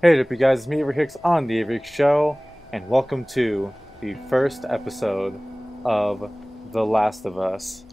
Hey up you guys, it's me Avery Hicks on The Avery Hicks Show, and welcome to the first episode of The Last of Us.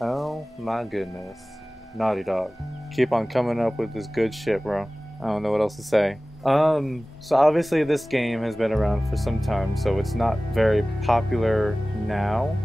Oh my goodness. Naughty Dog. Keep on coming up with this good shit, bro. I don't know what else to say. Um, so obviously this game has been around for some time, so it's not very popular now.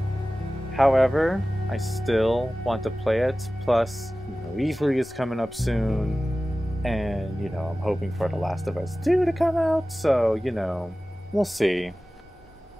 However, I still want to play it. Plus, you know, E3 is coming up soon, and you know, I'm hoping for The Last of Us 2 to come out, so you know, we'll see.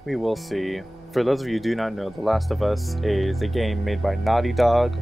We will see. For those of you who do not know, The Last of Us is a game made by Naughty Dog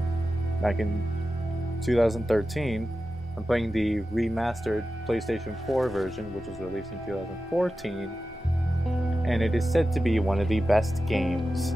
back in 2013. I'm playing the remastered PlayStation 4 version, which was released in 2014, and it is said to be one of the best games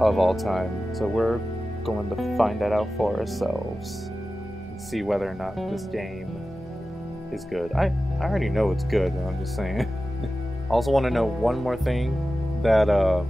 of all time. So we're going to find that out for ourselves and see whether or not this game is good. I, I already know it's good, I'm just saying. I also want to know one more thing that uh,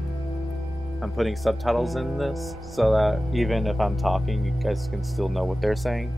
I'm putting subtitles in this so that even if I'm talking, you guys can still know what they're saying.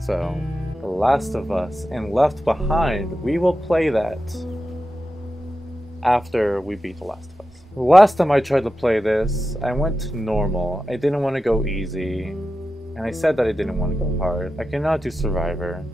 So, The Last of Us and Left Behind, we will play that after we beat The Last of Us. Last time I tried to play this, I went to normal. I didn't want to go easy, and I said that I didn't want to go hard. I cannot do Survivor,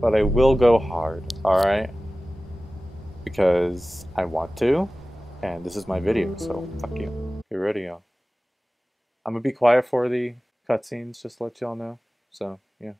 but I will go hard, alright? Because I want to, and this is my video, so fuck you. Get ready, y'all. I'm gonna be quiet for the cutscenes, just to let y'all know. So, yeah.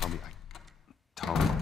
Tommy, I,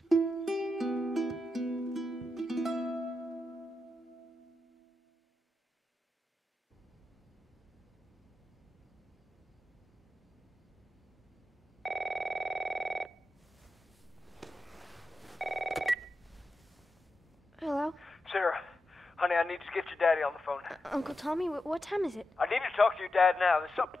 Uncle Tommy, wh- what time is it? I need to talk to your dad now. There's something.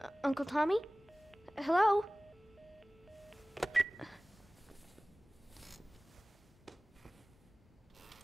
Uh, Uncle Tommy? Hello?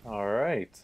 Alright.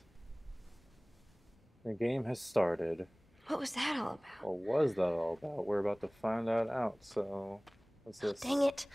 The game has started. What was that all about? What was that all about? We're about to find that out, so what's this? Dang it.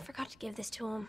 I forgot to give this to him.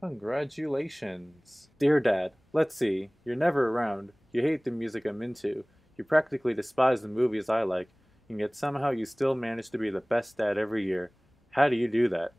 Congratulations. Dear Dad, let's see. You're never around. You hate the music I'm into. You practically despise the movies I like, and yet somehow you still manage to be the best dad every year. How do you do that?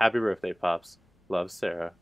Happy birthday, Pops. Love, Sarah.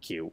Cute.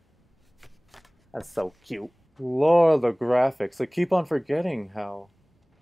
That's so cute. Lord, the graphics. I keep on forgetting how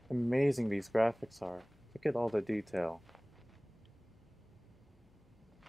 amazing these graphics are. Look at all the detail.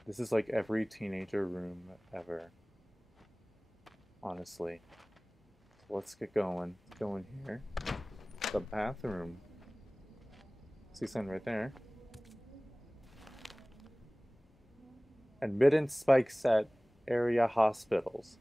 This is like every teenager room ever. Honestly. Let's get going. Let's go in here. The bathroom. See something right there. Admittance spikes at area hospitals.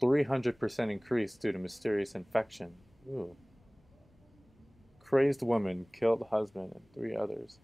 300% increase due to mysterious infection. Ooh. Crazed woman killed husband and three others.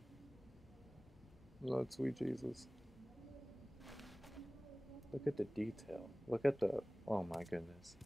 Lord sweet Jesus. Look at the detail. Look at the. Oh my goodness.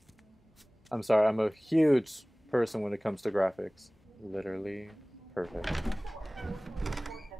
I'm sorry, I'm a huge person when it comes to graphics. Literally perfect.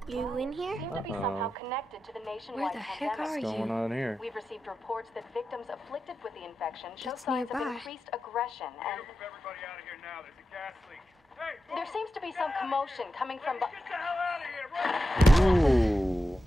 You in here? seem to be Uh-oh. somehow connected to the nationwide Where the heck pandemic. are What's you? going on here? We've received reports that victims afflicted with the infection show It's signs nearby. of increased aggression, and Move everybody out of here now. There's a gas leak. Hey, there seems to be some commotion coming from. get bu- the hell out of here, run! Ooh.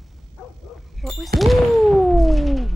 What was that? Ooh.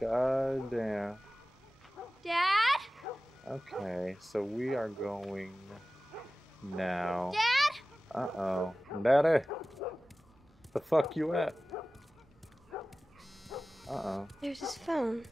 God damn. Dad? Okay, so we are going now. Dad? Uh oh. Daddy. The fuck you at? Uh oh. There's his phone.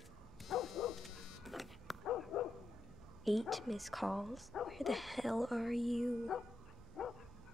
Eight missed calls. Where the hell are you?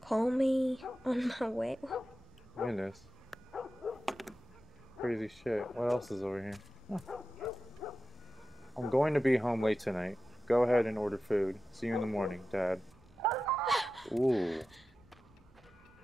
Call me on my way. Goodness. Crazy shit. What else is over here? Huh. I'm going to be home late tonight. Go ahead and order food. See you in the morning, Dad. Ooh.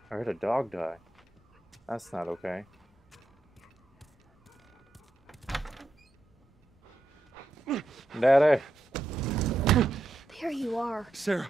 I heard a dog die. That's not okay. Daddy. There you are. Sarah,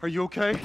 are you okay?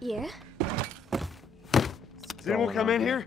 Yeah? Did anyone going come in here? here?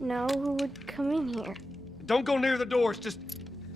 No, who would come in here? Don't go near the doors. Just,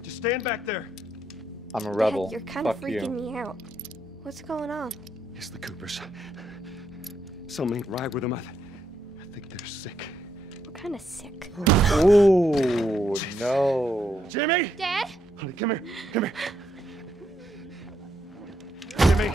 just stand back there. I'm a Dad, rebel. you're kind of freaking you. me out. What's going on? It's the Coopers. Something ain't right with them. I, th- I think they're sick. We're kind of sick? Ooh, no. Jimmy! Dad? Honey, come here. Come here. Jimmy!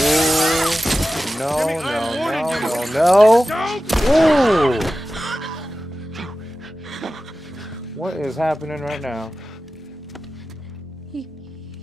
Ooh, no, Jimmy, I'm no, no, no, no. Ooh. What is happening right now?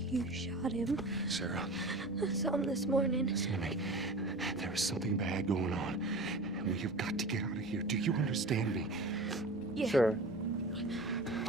You, you shot him. Sarah, I saw him this morning. listen to me. There is something bad going on. And we have got to get out of here. Do you understand me? Yeah. Sure.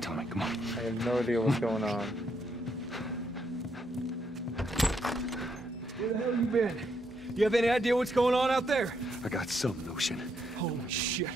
Tommy, come on. I have no idea what's going on. Where the hell have you been? You have any idea what's going on out there? I got some notion. Holy shit.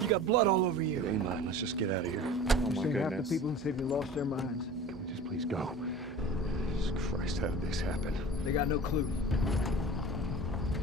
You got blood all over It you. ain't mine. Let's just get out of here. Oh my Saying half the people in the city lost their minds. Can we just please go? Jesus Christ, how did this happen? They got no clue.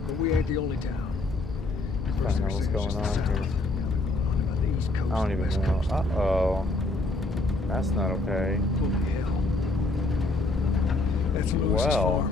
But we ain't the only town. I don't know what's going on here. On about the East Coast, I don't even know. Uh oh. That's not okay. Holy hell. That's Lewis's Well. farm.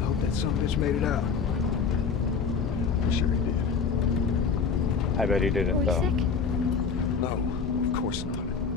I hope that son bitch made it out. I'm Sure he did. I bet he Are didn't we though. sick? No, of course not.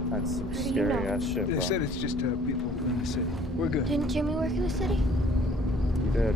That's some How you scary know? ass shit, They bro. said it's just uh, people in the city. We're good. Didn't Jimmy work in the city? He did.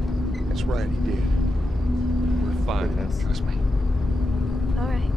That's right, he did. We're fine. Goodness. Trust me. Alright.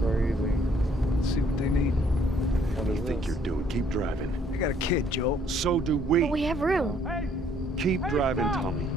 Crazy. Let's see what they need. What What do is you think this? you're doing? Keep driving. I got a kid, Joel. So do we. But we have room. Hey. Keep driving, Tommy.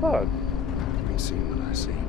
Fuck. You ain't seen what I seen.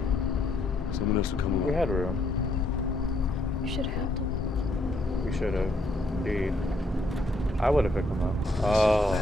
Someone else will come along. We had room. You should have helped him. We should have. Indeed. I would have picked him up. Oh.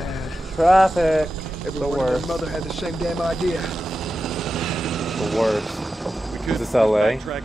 Traffic. It's the Everyone worst. their mother had the same damn idea. The worst. We Is this LA? backtrack.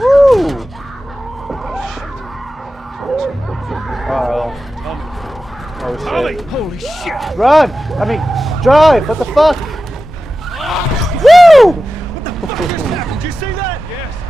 Woo! Uh Tommy, oh. Oh Tommy! shit. Holy shit! Run! I mean, drive! What the fuck? Woo! What the fuck just happened? Did you see that? Yes, sorry. God damn.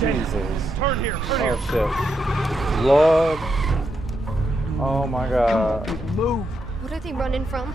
Jesus. Turn here, turn here. Oh shit. Lord. Oh my god. Come on, people, move. What are they running from?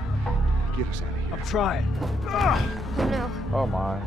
Get us out of here. I'm trying. Oh no. Oh my.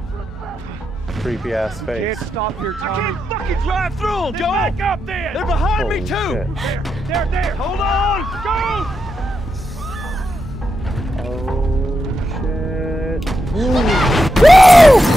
Creepy ass face. You can't stop here, Tommy. I can't fucking drive through them. Go back up there. They're behind Holy me too. Shit. There, there, there. Hold on. Go. Oh shit. Woo!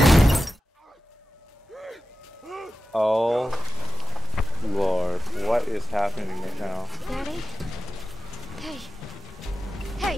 what is happening right now? Daddy? Hey. Hey!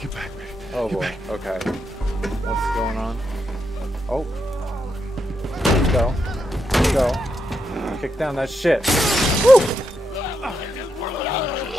Get back, man. Oh Get boy, back. okay. What's going on? Oh. Let's go. Let's go. Kick down that shit. Woo!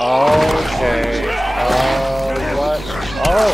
Okay. Uh, what? Oh!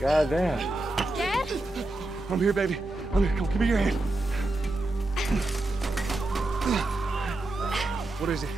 God damn. Dad? I'm here, baby. I'm here. Come, give me your hand. What is it?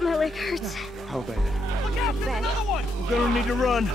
My leg hurts. Oh, baby. Bad. We're gonna need to run.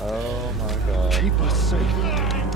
Oh my god. Keep us safe.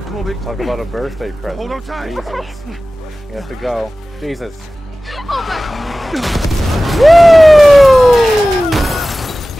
Come on, baby. Talk about a birthday present. Hold on tight. Jesus. You have to go. Jesus. Oh my god. Woo!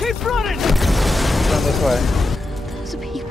Keep running! Run this way.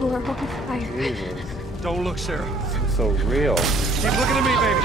Those people are on fire. Jesus. Don't look, Sarah. So real. Keep looking at me, baby.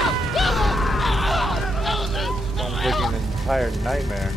Sounds like an entire nightmare.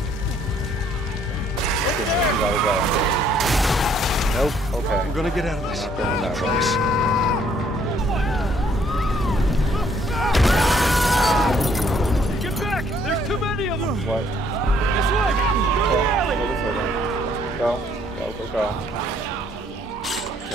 Okay, go. Nope. Okay. We're gonna get out of this. Not going that way. Promise. Get back! There's too many of them! What? This way! Through the Go. alley! Go this way then. Go. Go, go, go.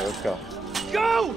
Okay, let's go. Go!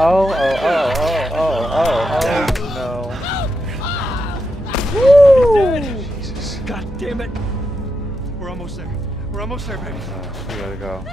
Oh, oh, oh, oh, oh, oh, oh, no. Jesus. God damn it! We're almost there. We're almost there, baby. You gotta go.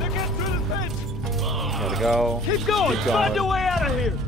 They're getting through the fence! Gotta go. Keep going! Keep Find a going. way out of here!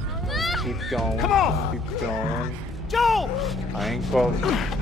Keep going. Come on. Keep going. Joel! I ain't quote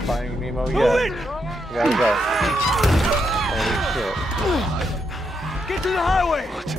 Finding Nemo Move yet. it! You gotta go. Holy. Get to the highway! What?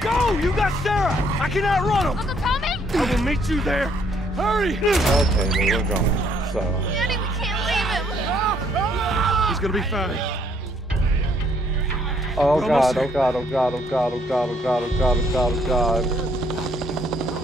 Go! You got Sarah! I can outrun him! Uncle Tommy? I will meet you there! Hurry! Okay, well, we're going. So, Daddy, we can't leave him. He's gonna be fine. oh We're god, oh god, oh god, oh god, oh god, oh god, oh god, oh god, oh god.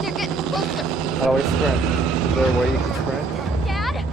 You're getting closer. How do I sprint? Is there a way you can sprint? Dad?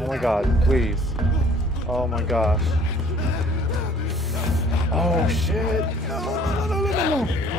Oh my god, please. Oh my gosh. Oh, oh shit. Oh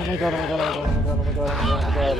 my god, oh my god, oh my god, oh my god, oh my god, oh my god, oh my god.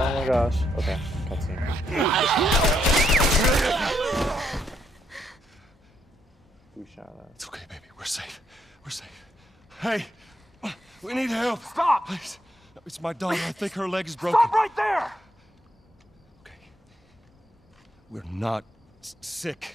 Oh my gosh. Okay, cutscene. Bushana. It's okay, baby. We're safe. We're safe. Hey, we need help. Stop! Please. It's my daughter. I think her leg is broken. Stop right there! Okay. We're not s- sick.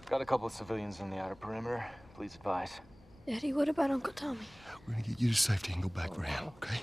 We've got a couple of civilians on the outer perimeter. Please advise. Daddy, what about Uncle Tommy? We're gonna get you to safety and go back for him, okay?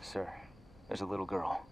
Sir, there's a little girl.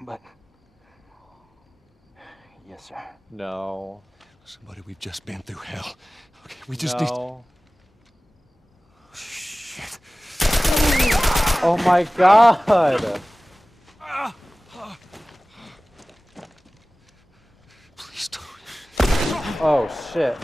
But. Yes, sir. No. Somebody, we've just been through hell. Okay, we just need. No. Shit. Oh my god! Please don't. Oh shit.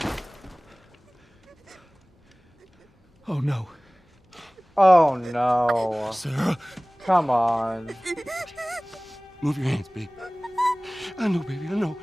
Oh no. Oh no. Sarah, Come on. move your hands, baby. I know, baby, I know.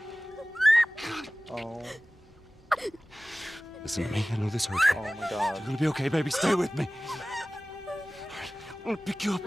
Oh, Listen to me. I know this hurts. oh my god. You're gonna be okay, baby. Stay with me. Right, I'm gonna pick you up.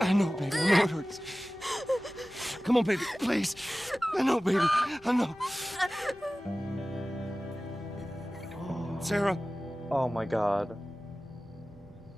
I know, baby. I know it hurts. Come on, baby. Please. I know, baby. I know. Sarah, Oh my god.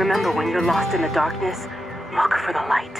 Remember when you're lost in the darkness, look for the light.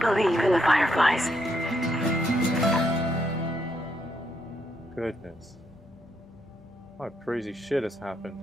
Believe in the Fireflies. Goodness. What crazy shit has happened?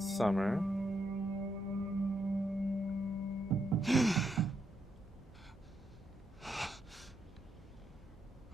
Summer.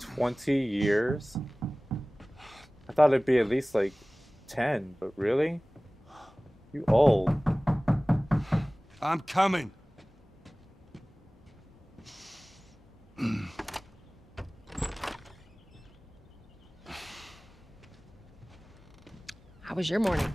Twenty years? I thought it'd be at least like ten, but really? You old. I'm coming. How was your morning?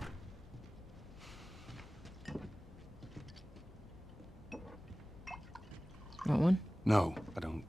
Want one? No, I don't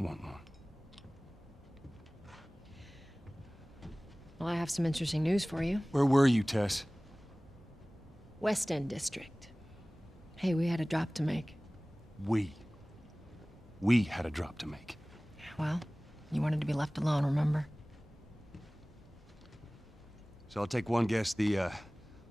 want one. Well, I have some interesting news for you. Where were you, Tess? West End District. Hey, we had a drop to make. We. We had a drop to make. Well, you wanted to be left alone, remember? So I'll take one guess. The uh,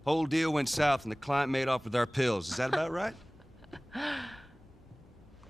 whole deal went south and the client made off with our pills. Is that about right?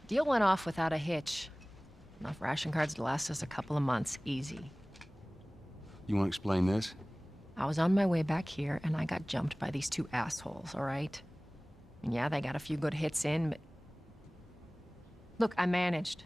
Deal went off without a hitch. Enough ration cards to last us a couple of months, easy. You want to explain this? I was on my way back here and I got jumped by these two assholes, all right? And yeah, they got a few good hits in, but. Look, I managed.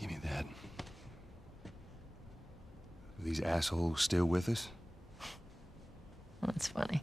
Give me that. Are these assholes still with us? That's funny.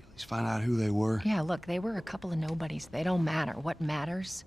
At least find out who they were. Yeah, look, they were a couple of nobodies. They don't matter. What matters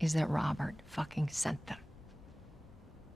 is that Robert fucking sent them.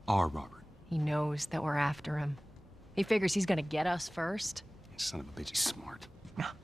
Our Robert. He knows that we're after him. He figures he's gonna get us first. Son of a bitch, he's smart. No.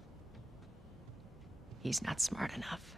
He's not smart enough.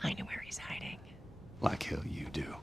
I know where he's hiding. Like hell you do.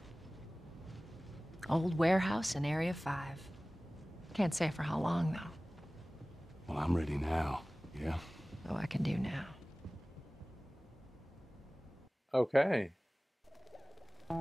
Old warehouse in Area 5. Can't say for how long, though. Well, I'm ready now. Yeah? Oh, I can do now. Okay.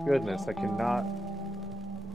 Goodness, I cannot.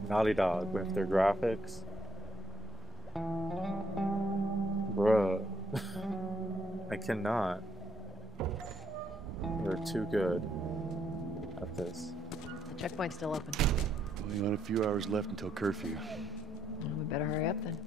Naughty Dog with their graphics. Bruh. I cannot. They're too good at this. The checkpoint's still open. Only got a few hours left until curfew. We better hurry up then.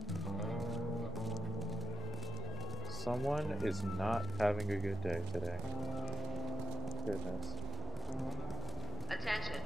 Someone is not having a good day today. Goodness. Attention.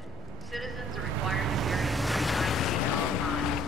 Citizens are required to carry a certain ID at all times.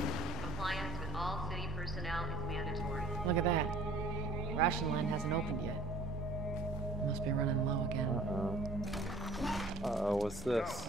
Compliance with all city personnel is mandatory. Look at that. Ration line hasn't opened yet. Must be running low again. Uh-oh. Uh-oh, what's this?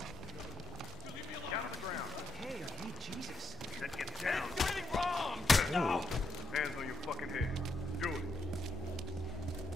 Hey, hey, Jesus. Then get down. do anything wrong! No! Hands on your fucking head. Do it.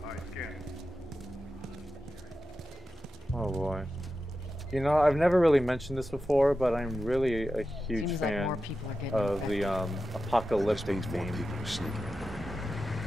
Alright, scan. Oh boy. You know, I've never really mentioned this before, but I'm really a huge Seems fan more people are getting of the um, apocalyptic theme.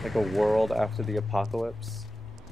People are sneaking. Like a world after the apocalypse.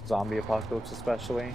Zombie apocalypse especially.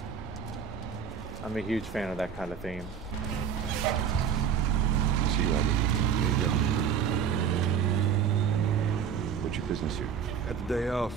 I'm a huge fan of that kind of theme. See you, Robert. Here you go. What's your business here? Got the day off.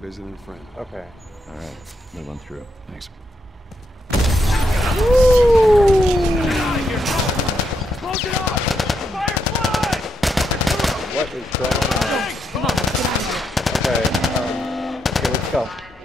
Visiting a friend. Okay. All right, move on through. Thanks. Close it off! Firefly! What is going on? Come on, let's get out of here. Okay, um, okay, let's go.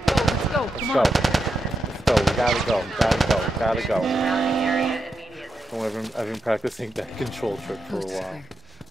Go, let's go, Let's come go. on. Let's go. We gotta go. Gotta go. Gotta go. Surrounding area immediately. Oh, I've been, I've been practicing that control trick for a while.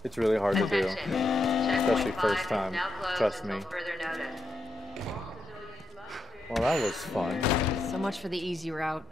It's really hard to do. Especially first time. Trust me. Further notice. Well, that was fun. So much for the easy route.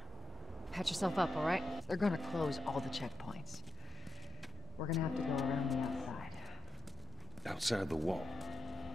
Patch yourself up, all right? They're gonna close all the checkpoints. We're gonna have to go around the outside. Outside the wall.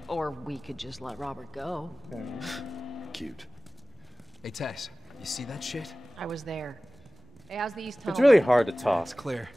Or we could just let Robert go. Okay. Cute. Hey, Tess, you see that shit? I was there. Hey, how's the east tunnel? It's really hard to talk. It's clear.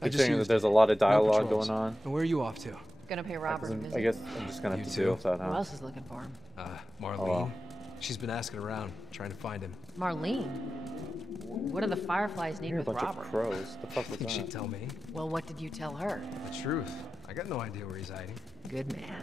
I just Considering that there's a lot of dialogue patrols. going on. And where are you off to? gonna pay I Robert a guess- I guess I'm just gonna have to too? deal with that, Who huh? else is looking for him? Uh, Marlene. Oh, well. She's been asking around, trying to find him. Marlene. What do the Fireflies need You're a with bunch Robert? of crows. The fuck was Think she'd tell me. Well, what did you tell her? The truth. I got no idea where he's hiding. Good man.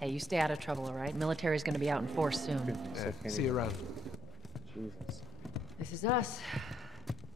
Hey, you stay out of trouble, all right? Military's gonna be out in force soon. Yeah, see you around. Jesus. This is us.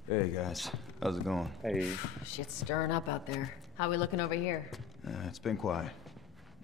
Hey guys, how's it going? Hey. Shit's stirring up out there. How we looking over here? Uh, it's been quiet.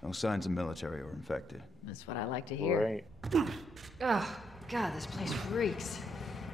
No signs of military or infected. That's what I like to hear. Right. Oh, God, this place reeks.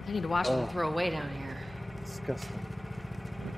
I need to watch what Oh. we throw away down here. Disgusting.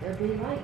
There be light.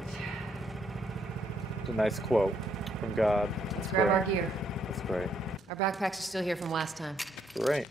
It's a nice quote from God. Let's That's grab our gear. That's great. Our backpacks are still here from last time. Great.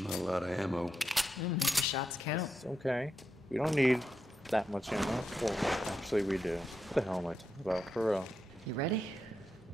Not a lot of ammo. Mm, make the shots count. It's okay. We don't need that much ammo. Well, actually, we do. What the hell am I talking about? For real. You ready?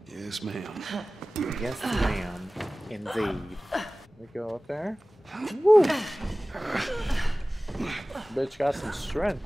Yes, ma'am. Yes, ma'am. Indeed. We go up there. Woo! Bitch got some strength.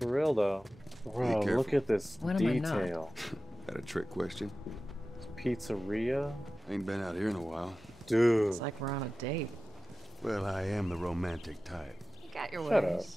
For real though. Bro, look at this When am I not? detail. Got a trick question? Pizzeria? Ain't been out here in a while. Dude. It's like we're on a date. Well, I am the romantic type. You got your Shut ways.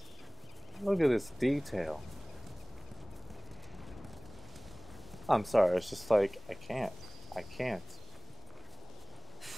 up. Look at this detail. I'm sorry, it's just like, I can't. I can't.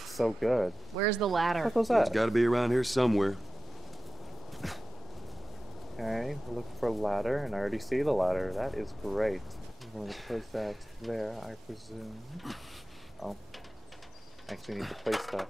So good. Where's the ladder? What was It's that? got to be around here somewhere. Okay, look for ladder, and I already see the ladder. That is great. I'm going to place that there, I presume. Oh. Actually need to place stuff.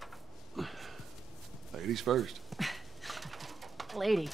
Ladies first. Lady,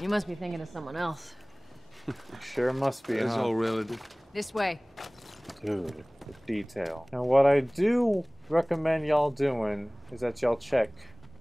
you must be thinking of someone else. Sure must be, That's huh? all relative. This way. Dude, the detail. Now, what I do recommend y'all doing is that y'all check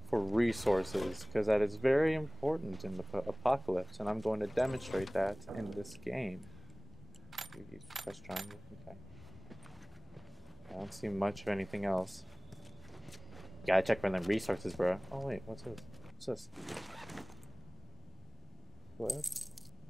for resources, because that is very important in the po- apocalypse, and I'm going to demonstrate that in this game. You- you Press triangle. Okay. I don't see much of anything else. Gotta check for them resources, bro. Oh wait, what's this? What's this? What?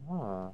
Huh.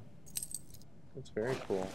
That's very cool.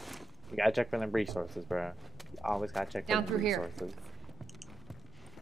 You gotta check for them resources, bro. You always gotta check Down for them through here.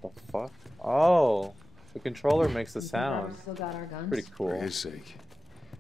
The fuck? Oh, the controller makes the You think Robert sound. Still got our guns. Pretty cool. For his sake,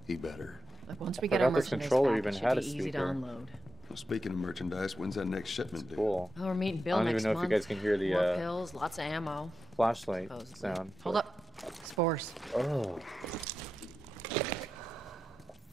he better. Look, once I we get our this controller back, even had be a easy to speaker. unload. Well, speaking of merchandise, when's that next shipment due? Cool. Oh, we're meeting Bill I don't even know month. if you guys can hear the More uh, pills, lots of ammo. flashlight Supposedly. sound. Hold but- up. Spores. Oh.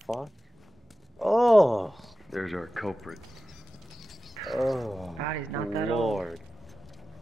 Fuck. Oh. There's our culprit. Oh. Body's not that old. Lord.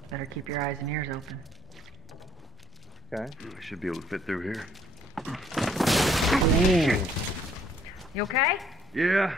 Better keep your eyes and ears open. Okay. I should be able to fit through here. Ooh. You okay? Yeah.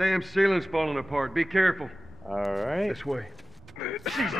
Damn ceiling's falling apart. Be careful. All right. This way.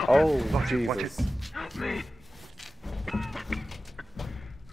Oh, Watch it, watch Jesus. it. Help me.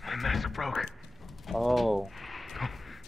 My mask broke. Oh.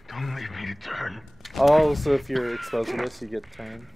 Don't leave me to turn. Oh, so if you're exposed to this, you get turned.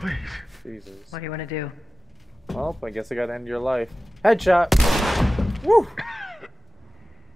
Please. Jesus. What do you want to do? Well, I guess I gotta end your life. Headshot! Woo!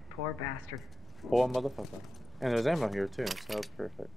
Poor bastard. Poor motherfucker. And there's ammo here too, so that's perfect.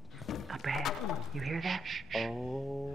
Up ahead. You hear that? Oh.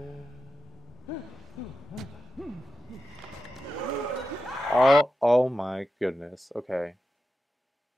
Oh, oh my goodness. Okay.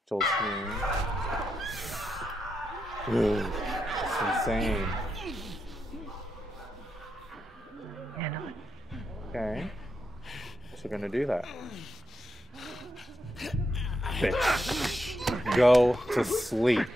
Joel's hearing. Ugh, It's insane. Okay. So we're gonna do that. Bitch. Go to sleep.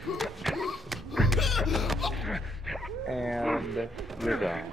And you're done.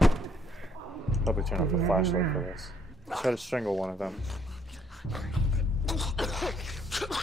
Probably turn off the flashlight for this. Try to strangle one of them.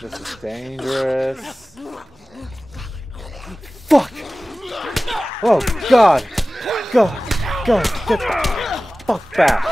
This is dangerous. Fuck! Oh god! God! God! Get the fuck back!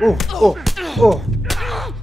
Oh! Oh! Oh!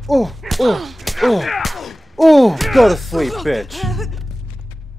Oh! Oh! Oh! Oh! Go to sleep, bitch!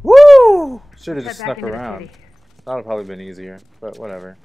Woo! Should have just snuck around. That would probably been easier, but whatever.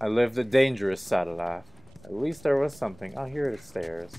I lived the dangerous side of life. At least there was something. Oh, here the stairs.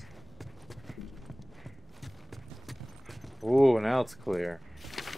Ooh, now it's clear.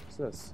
What's this?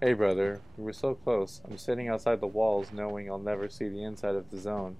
Hey, brother. We were so close. I'm sitting outside the walls knowing I'll never see the inside of the zone.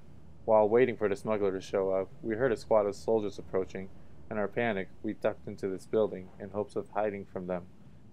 While waiting for the smuggler to show up, we heard a squad of soldiers approaching. In our panic, we ducked into this building in hopes of hiding from them.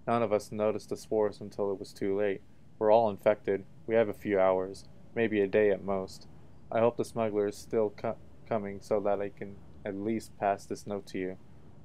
None of us noticed the spores until it was too late. We're all infected. We have a few hours, maybe a day at most. I hope the smuggler is still co- coming so that I can at least pass this note to you.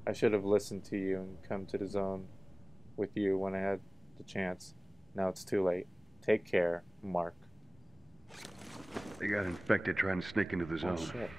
I should have listened to you and come to the zone with you when I had the chance. Now it's too late. Take care, Mark. They got infected trying to sneak into the Oh, zone. shit.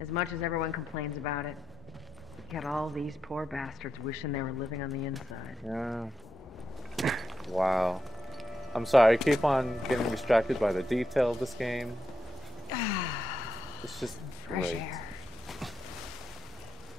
As much as everyone complains about it, you got all these poor bastards wishing they were living on the inside. Yeah. Wow. I'm sorry, I keep on getting distracted by the detail of this game. It's just Fresh great. air.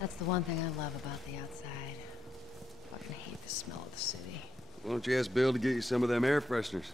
That's the one thing I love about the outside. I Fucking hate the smell of the city. Why don't you ask Bill to get you some of them air fresheners?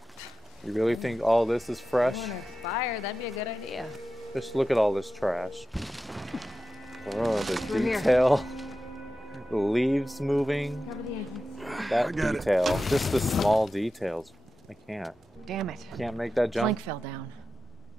You really think all this is fresh? Want a fire? That'd be a good idea. Just look at all this trash. Oh, the Through here. detail. The leaves moving. Cover the entrance. That got it. detail. Just the small details. I can't. Damn it. Can't make that jump. Plank fell down.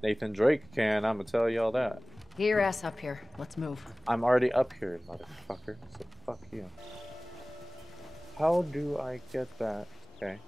Nathan Drake can, I'ma tell you all that. Get your ass up here. Let's move. I'm already up here, motherfucker. So fuck you. How do I get that? Okay.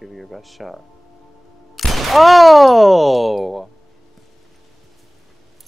Give it your best shot. Oh!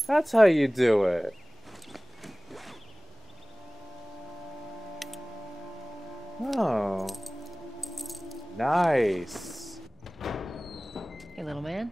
That's how you do it. Oh. Nice. Hey, little man.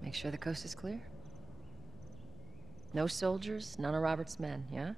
Make sure the coast is clear. No soldiers, none of Robert's men, yeah?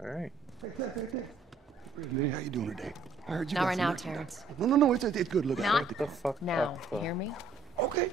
Alright. Hey, how you doing today? I heard you Not got right now. Terrence. No, no, no, it's, it's good. Look, I Not like the- The fuck now. up, You hear me? Okay.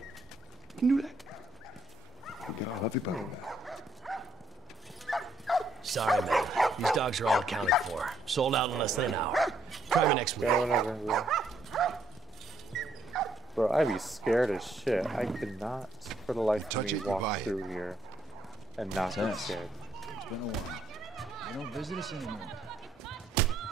Can do that. You get all of it, buddy. Sorry, man. These dogs are all accounted for. Sold out in less than an hour. Try me next week. Yeah, whatever, bro. Bro, I'd be scared as shit. I could not, for the life of me, it, walk buy it. through here and not be scared. It's been a while. You don't visit us anymore.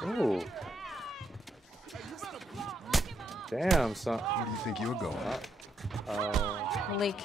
Ooh. Damn, son. Where do you think you're going? Uh, Malik,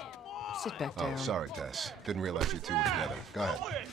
sit back down. Oh, sorry, Tess. Didn't realize you two were together. Go ahead.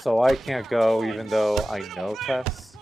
so I can't go even though I know Tess?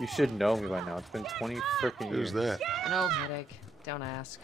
You should know me by now. It's been 20 freaking years. Who's that? An old headache. Don't ask.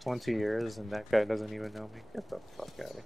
20 years and that guy doesn't even know me. Get the fuck out of here.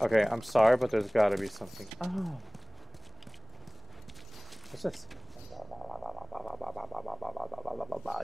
Okay, I'm sorry, but there's gotta be something. Oh. What's this?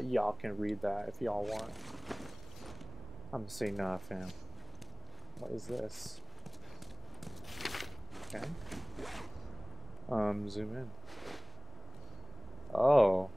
Y'all can read that if y'all want. I'm gonna say nah, fam. What is this? Okay. Um, zoom in. Oh.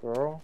Girl.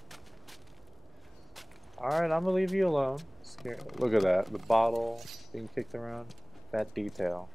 Alright, I'm gonna leave you alone. Scare- Look at that. The bottle being kicked around. That detail.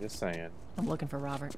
Just saying. I'm looking for Robert.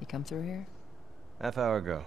You come through here? Half hour ago.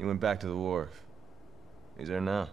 He went back to the wharf. He's there now.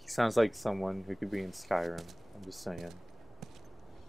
He sounds like someone who could be in Skyrim. I'm just saying.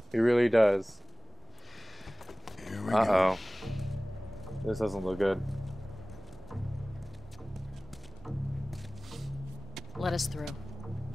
He really does. Uh oh. This doesn't look good. Let us through.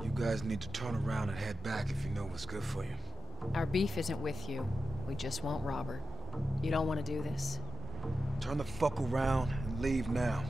You guys need to turn around and head back if you know what's good for you. Our beef isn't with you. We just want Robert. You don't want to do this. Turn the fuck around and leave now.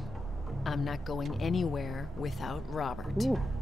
I'm not going anywhere without Robert.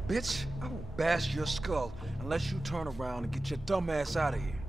Bitch, I will bash your skull unless you turn around and get your dumb ass out of here.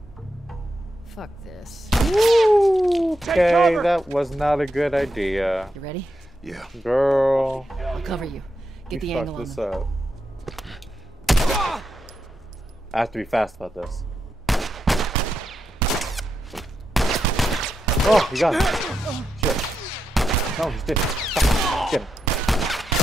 Fuck this. Okay, that was not a good idea. You ready? Yeah. Girl. I'll cover you. Get you the fucked angle on this them. up. I have to be fast about this. Oh, he got him. Shit. No, he didn't. Get him.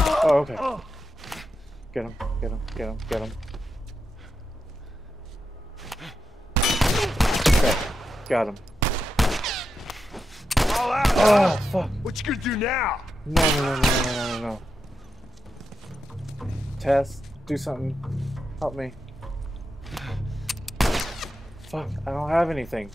Oh, okay. Oh. Get him, get him, get him, get him. Okay, got him. All out! Oh, fuck. What you gonna do now? No, no, no, no, no, no, no, no. Tess, do something. Help me. Fuck, I don't have anything.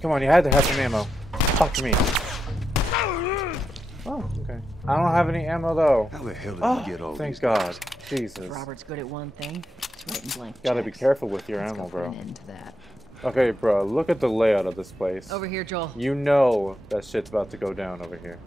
Come on, you had to have some ammo. Fuck me. Oh, okay. I don't have any ammo though. How the hell did oh, you get all Thank these God. Jesus. If Robert's good at one thing, it's writing blank Gotta be careful with your Let's ammo, go bro. an end to that. Okay, bro, look at the layout of this place. Over here, Joel. You know that shit's about to go down over here.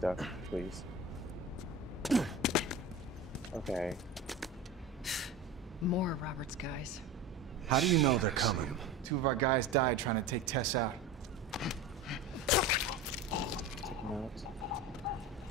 Duck, please. Okay. More of Robert's guys. How do you know they're coming? Two of our guys died trying to take Tess out. Note.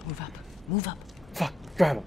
Move up. Move up. Fuck, grab him.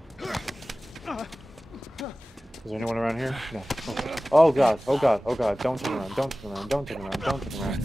Is there anyone around here? No. Okay. Oh god, oh god, oh god, don't turn around, don't turn around, don't turn around, don't turn around.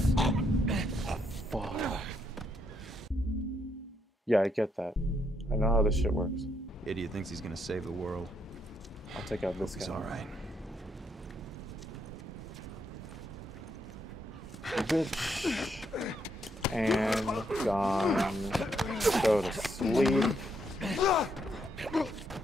Fuck. Yeah, I get that. I know how this shit works. Idiot thinks he's gonna save the world. I'll take out this He's guy. alright. Bitch. And gone. Go to sleep.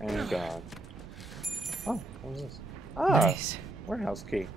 And gone. Oh, what is this? Ah, Nice. warehouse key.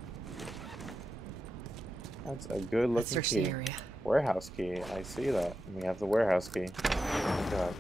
That's a good looking key. area. Warehouse key. I see that. We have the warehouse key. Oh my god.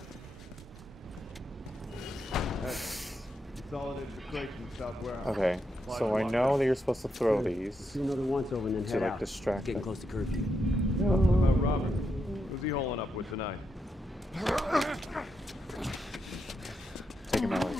Consolidated the crates in the south warehouse. Okay, so I know that you're supposed to throw these Do another once over and then to head like out. distract Getting close to curfew. What about Robert? Who's he holing up with tonight? Take him out.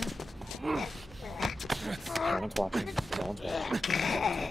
No one's watching. No one's watching.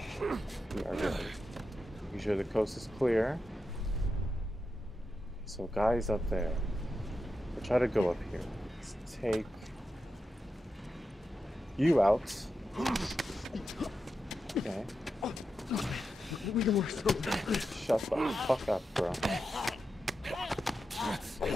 We are good. Be sure the coast is clear. So guys up there. We'll try to go up here. Let's take you out. Okay. We can work Shut the fuck up, bro.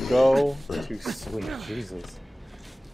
Go to sleep. Jesus.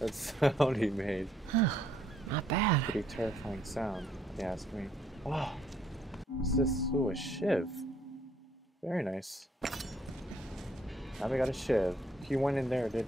That sound he made. Not bad. Pretty terrifying sound, if you ask me. Oh. What's this? Ooh, a shiv. Very nice. Now we got a shiv. He went in there, did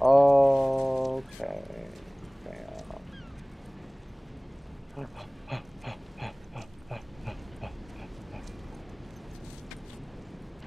Okay.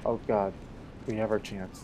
Oh god. We have our chance.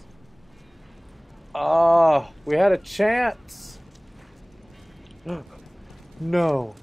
Oh, we had a chance. no.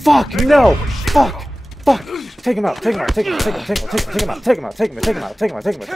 Fuck, no! Fuck! Fuck! Take him out, take him out, take him out, take him out, take him out, take him out, take him out, take him out, take him out, take him out.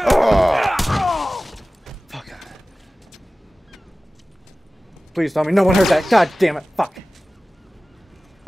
Fuck. Please tell me no one heard that. God damn it. Fuck.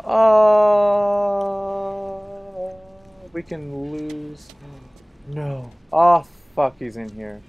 Oh, we can lose. No. Oh, fuck, he's in here.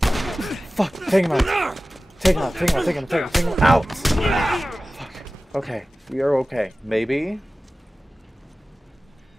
Fuck, take him out. Take him out, take him out, take him out, take him out, take him out. Fuck. Okay, we are okay. Maybe.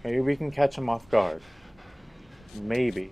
Maybe we can catch him off guard. Maybe.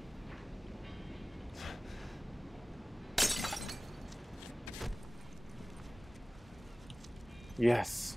Yes.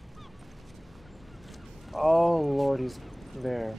Oh, Lord, he's there.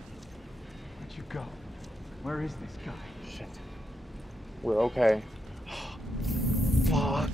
Where'd you go? Where is this guy? Shit. We're okay. Fuck.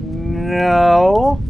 No.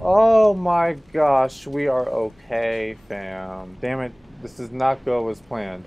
Oh my gosh, we are okay, fam. Damn it, this does not go as planned.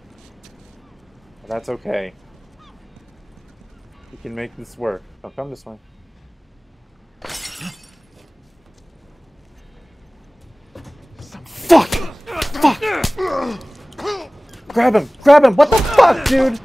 But that's okay. We can make this work. Oh, come this way. Fuck! Fuck! Grab him! Grab him! What the fuck, dude?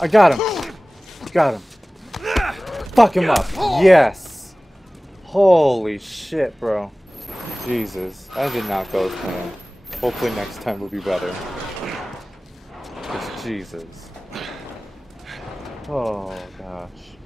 I got him. Got him. Fuck him up. Yes. Holy shit, bro. Jesus. That did not go as planned. Hopefully next time will be better. Just Jesus. Oh, gosh.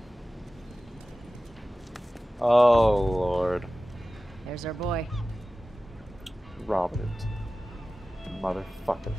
Oh, Lord. There's our boy. Robert. Motherfucker.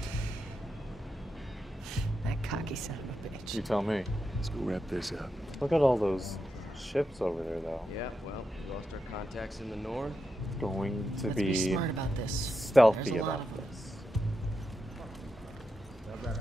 That cocky son of a bitch. You tell me. Let's go wrap this up. Look at all those ships over there, though. Yeah, well, we lost our contacts in the north. Going to Let's be, be smart about this. stealthy There's a lot about of this.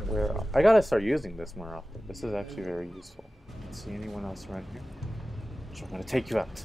Where I gotta start using this more often. This is actually very useful. See anyone else around here? So I'm gonna take you out.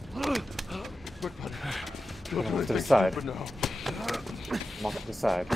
Go to the side. Off to the side.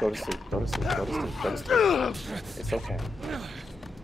Go to sleep. Go to sleep. Go to sleep. Go to sleep. It's okay.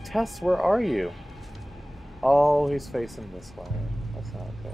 Tess, where are you? Oh, he's facing this way. That's not good.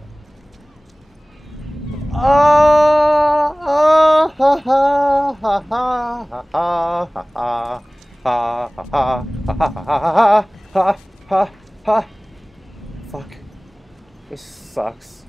Ah, ah, ha, ha, ha, ha, ha, ha, ha, ha, ha, ha, ha, ha, ha, ha, ha. Fuck. This sucks.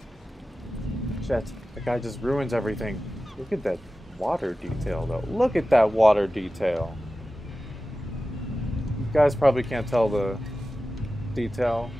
Shit. That guy just ruins everything. Look at that water detail, though. Look at that water detail. You guys probably can't tell the detail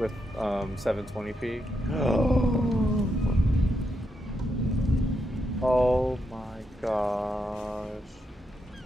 with um, 720p. oh my gosh.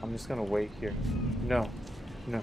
I'm just gonna wait here. No. No.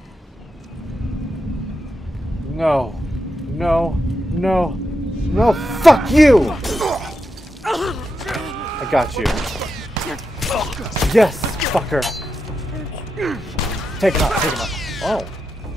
No. No. No. No. Fuck you! Got you. Yes, fucker. Take him out, take him out. Oh,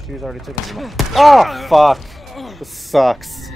she's already taken him out. Oh, fuck. This sucks.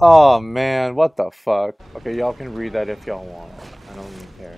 Oh, man, what the fuck? Okay, y'all can read that if y'all want. I don't even care.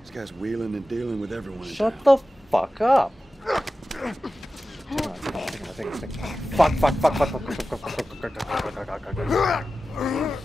This guy's wheeling and dealing with everyone. Shut the fuck up. Take him out, take him out, take him out, take him out, take him out. Fuck, fuck, fuck, fuck, fuck, fuck, fuck, fuck, fuck, fuck, fuck, fuck, fuck, fuck, fuck, fuck.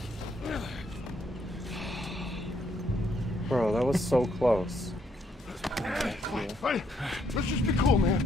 Bro, that was so close. Fine, fine. Let's just be cool, man.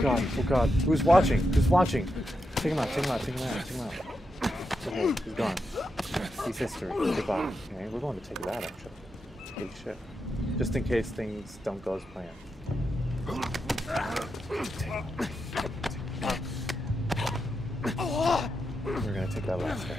God, oh god. Who's watching? Who's watching? Take him out, take him out, take him out, take him out. Okay, he's gone. He's history. Goodbye. Okay, we're going to take that actually. Holy shit. Just in case things don't go as planned. We're gonna take that last guy.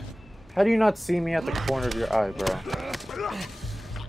How do you not see me at the corner of your eye, bro?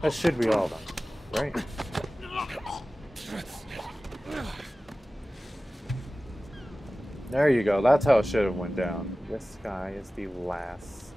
That should be all done, right? There you go. That's how it should have went down. This guy is the last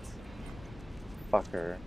fucker.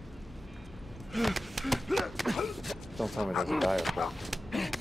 Don't tell me there's a guy up there.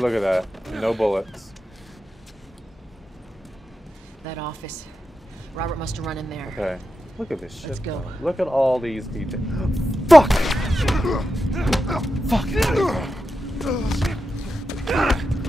Look at that. No bullets. That office. Robert must have run in there. Okay. Look at this shit. Let's go. though. Look at all these details. Fuck! Fuck!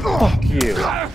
Fuck you. I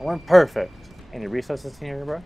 went perfect. Any recesses in here, bro?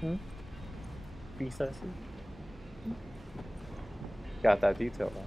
Hmm? Recesses? Got that detail though.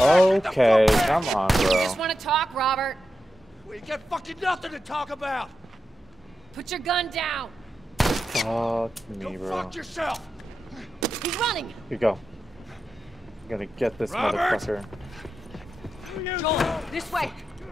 Okay, come on, bro. You bro. just want to talk, Robert? We got fucking nothing to talk about. Put your gun down. Fuck me, bro. Fuck yourself. He's running. Here you go. I'm gonna get this Robert! motherfucker. Joel, this way.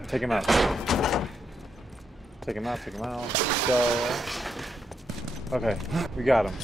Take him out. Take him out, take him out. Let's go. Okay, we got him.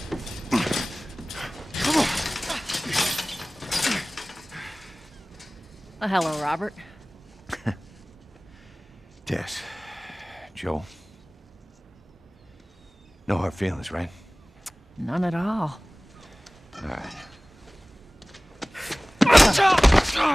Oh, hello, Robert. Tess. Joel. No hard feelings, right? None at all. All right.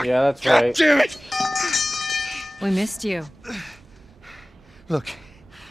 Yeah, that's right. damn it! We missed you. Look,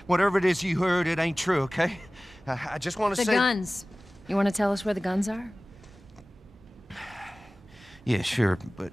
whatever it is you heard, it ain't true, okay? I, I just want to say... The say. guns. You want to tell us where the guns are? Yeah, sure, but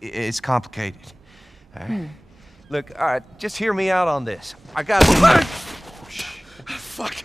it's complicated. All right? Hmm. Look, all right, just hear me out on this. I got. Fuck.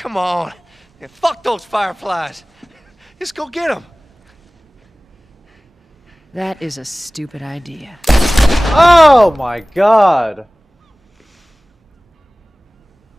Come on. Yeah, fuck those fireflies. Let's go get them. That is a stupid idea. Oh my god!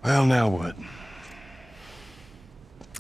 Well, now what?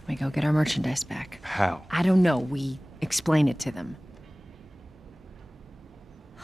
We go get our merchandise back. How? I don't know. We explain it to them.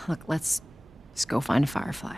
Look, let's let's go find a firefly.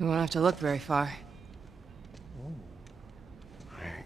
You won't have to look very far.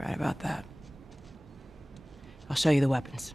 You're right about that. I'll show you the weapons.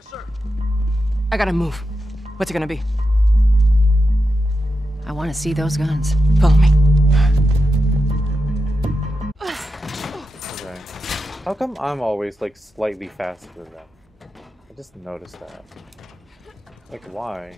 sir I gotta move. What's it gonna be? I want to see those guns. Follow me. Okay. How come I'm always like slightly faster than them? I just noticed that. Like why?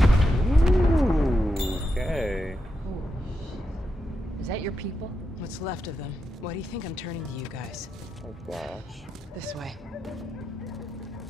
Ooh, okay. Is that your people? What's left of them? Why do you think I'm turning to you guys? Oh gosh. This way.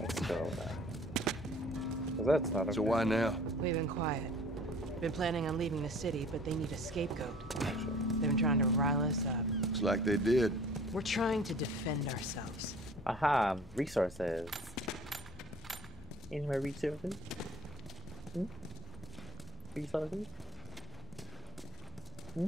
Let's go then. 'Cause that's not So why now? We've been quiet. Been planning on leaving the city, but they need a scapegoat. They've been trying to rile us up. Looks like they did. We're trying to defend ourselves. Aha, resources. Any more resources? Hmm? Resources? Hmm?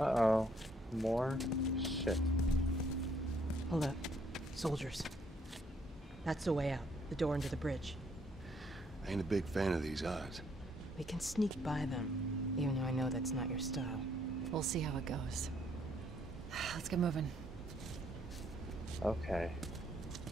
Uh-oh. More shit. Hold up. Soldiers. That's the way out. The door under the bridge. I Ain't a big fan of these odds. We can sneak by them, even though I know that's not your style. We'll see how it goes. Let's get moving. Okay.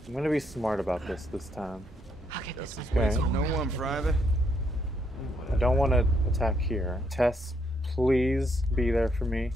I'm gonna be smart about this this time. I'll get this one. Okay. No one, Private. I don't want to attack here. Tess, please be there for me.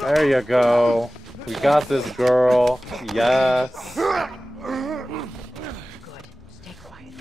There you go. We got this girl. Yes. Good. Stay quiet.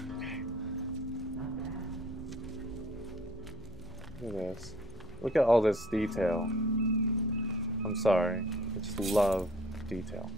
Look at this. Look at all this detail. I'm sorry. I just love detail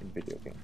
in video games.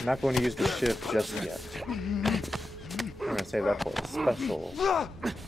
I'm not going to use the shiv just yet. I'm going to save that for a special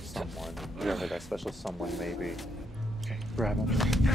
someone. Whoever that special someone may be. Okay, grab him.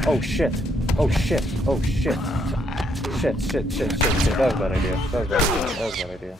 Oh shit! Oh shit! Oh shit! Shit, shit, shit, shit, shit. That was a bad idea. That was a bad idea. That was a bad idea.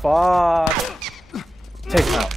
Fuck! Take him out.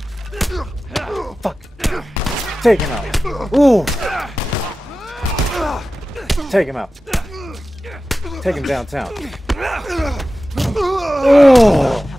Fuck. Take him out. Ooh! Take him out. Take him downtown. Oh!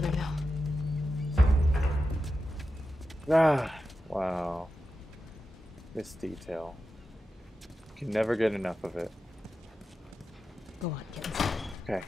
Not much further now. Ah, wow. This detail. You Can never get enough of it. Go on, get inside. Okay.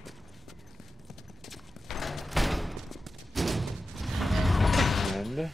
And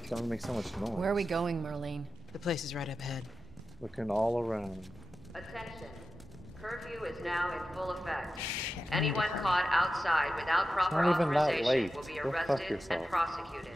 it's gonna make so much noise. Where are we going, Marlene? The place is right up ahead. Looking all around. Attention. Curfew is now in full effect. Anyone caught outside without proper not even that authorization late. will be Go fuck arrested yourself. and prosecuted.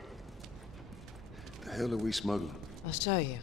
The hell are we smuggling? I'll show you.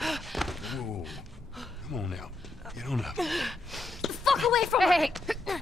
Whoa. Come on now. Get on up. Fuck away from hey.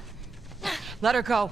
Let her go.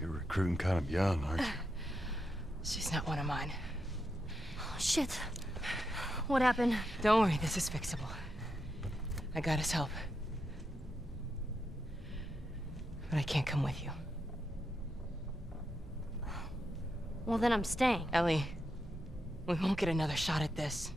You're recruiting kind of young, aren't you? She's not one of mine. Oh, shit. What happened? Don't worry, this is fixable. I got his help. But I can't come with you. Well, then I'm staying. Ellie, we won't get another shot at this.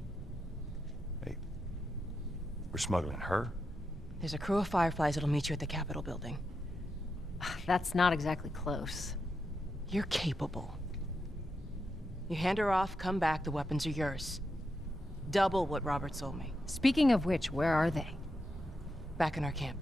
Hey, we're smuggling her? There's a crew of Fireflies that'll meet you at the Capitol building. That's not exactly close. You're capable. You hand her off, come back, the weapons are yours. Double what Robert sold me. Speaking of which, where are they? Back in our camp.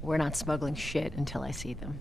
We're not smuggling shit until I see them.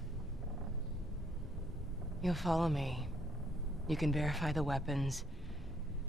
You'll follow me. You can verify the weapons.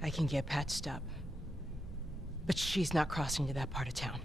I can get patched up. But she's not crossing to that part of town.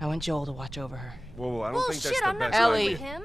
I want Joel to watch over her. Whoa, whoa I don't Well, think shit, that's the I'm best going Ellie. him.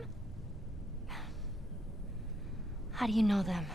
How do you know them?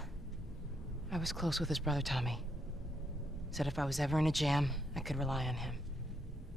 I was close with his brother Tommy. Said if I was ever in a jam, I could rely on him.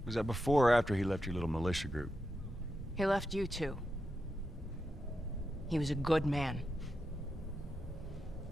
Was that before or after he left your little militia group? He left you too. He was a good man.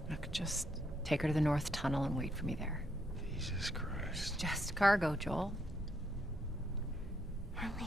Look, just take her to the North Tunnel and wait for me there. Jesus Christ. Just cargo, Joel.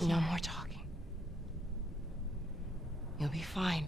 No more talking. You'll be fine.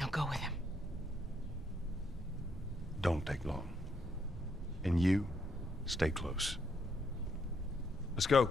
Now go with him. Don't take long. And you, stay close. Let's go.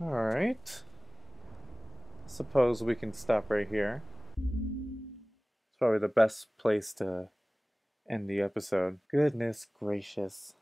Alright. Suppose we can stop right here. Probably the best place to end the episode. Goodness gracious.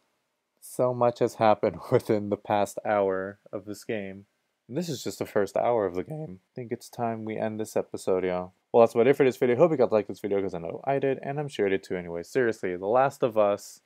So much has happened within the past hour of this game. And this is just the first hour of the game. I think it's time we end this episode, y'all. Well, that's about it for this video. Hope you guys liked this video because I know I did, and I'm sure you did too anyway. Seriously, The Last of Us,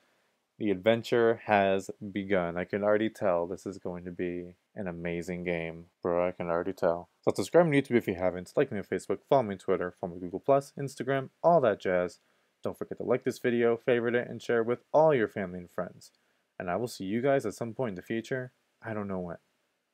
the adventure has begun. I can already tell this is going to be an amazing game. Bro, I can already tell. So subscribe on YouTube if you haven't. Like me on Facebook, follow me on Twitter, follow me on Google+, Instagram, all that jazz. Don't forget to like this video, favorite it, and share it with all your family and friends. And I will see you guys at some point in the future. I don't know when.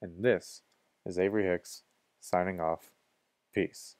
And this is Avery Hicks, signing off. Peace.